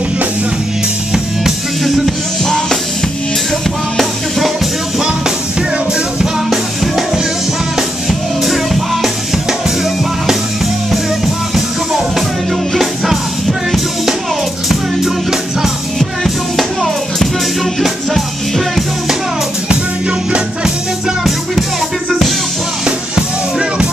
no good time.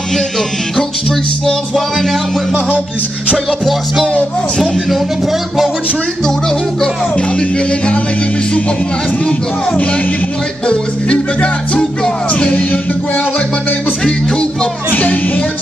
out nigga. Cook street slums, wildin' out with my homies. Trailer park score, smoking on the perk, blowin' tree through the hookah. Got me feeling how they give me super fly snooker. Black and white boys, even got two guns. Stay underground like my name was Keith Cooper. Skateboard